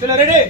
चलो रेडी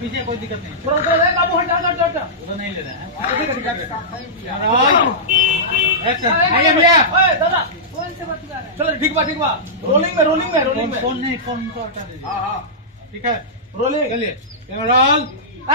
पीछे कोई दिक्कत नहीं बाबू हटा हटा हटा उधर नहीं लेना है रोल एक्शन आइए भैया दादा चलो ठीक बा ठीक बा रोलिंग में रोलिंग में रोलिंग में फ़ोन नहीं फ़ोन को हटा दीजिए हाँ हाँ ठीक है रोलिंग चलिए कैमरा रोल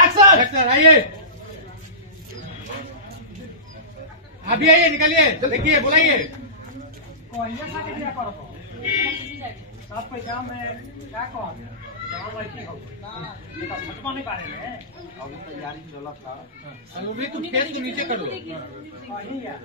एक्शन एक्शन आइए अभी आइए निकलिए देखिए बुलाइए। सब पैसा में क्या कह जहाँ लड़की हो ये फटवा नहीं पारे में तैयारी चलत था चलो भी तुम फेस को नीचे करो कहीं यार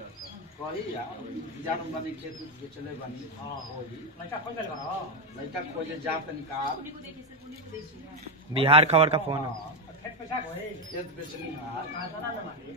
कही यार जानू बनी खेत उत बेचले बनी हाँ। लड़का खोज ले बड़ा लड़का खोजे जा निकाल बिहार खबर का फ़ोन है। खेत बेचनी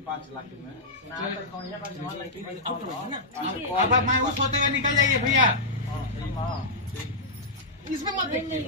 पाँच लाख में तो अब मैं उस होते हुए निकल जाइए भैया। इसमें मत देखिए